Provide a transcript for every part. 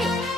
Thank you.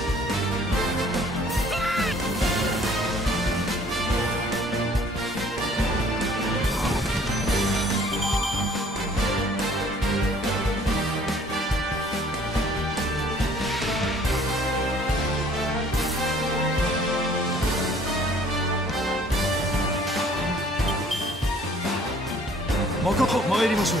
参りましょう。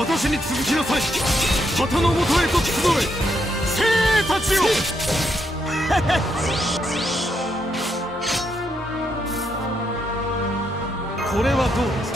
私に続きなさい。旗のもとへと集え。精鋭たちよ これはどうです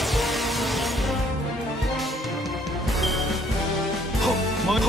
はまは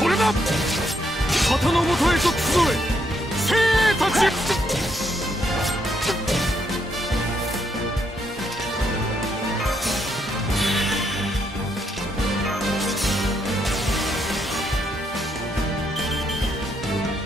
これだ。旗のもとへと集え。たち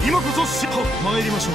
今こそし参りましょう。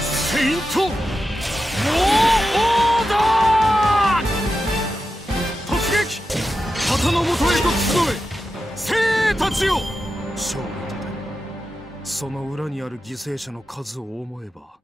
セイントモーオーダー。突撃旗のもとへと集えたちよ。勝利だその裏にある犠牲者の数を思えば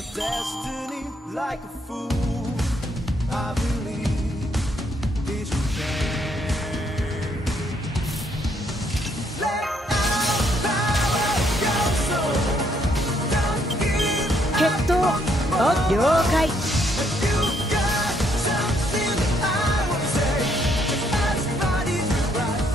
決闘を了解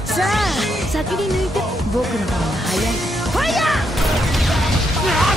さあ先に抜いて僕の方は速い。ファイヤー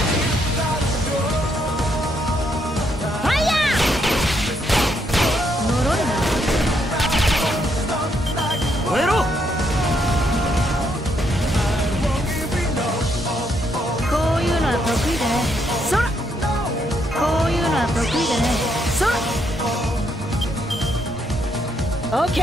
OK!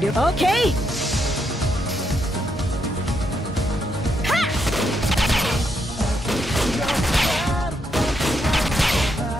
OK! Ha!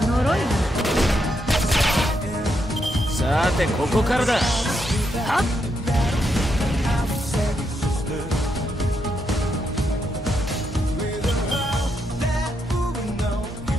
呪いさてここからだはっ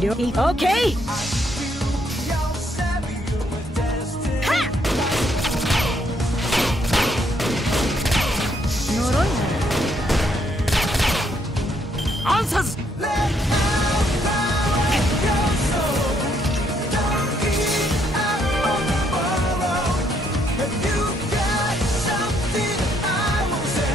オッケー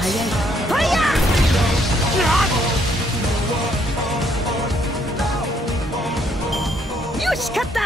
早い。ファイヤー！よし勝った！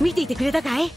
見ていてくれたかい？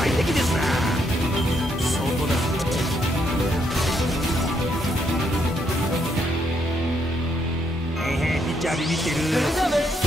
快適ですなそこだ。えへピッチャービビってる。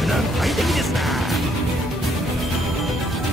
油断最適ですな。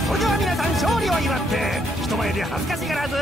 それでは皆さん勝利を祝って人前で恥ずかしがらず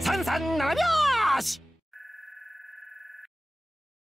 三三七拍子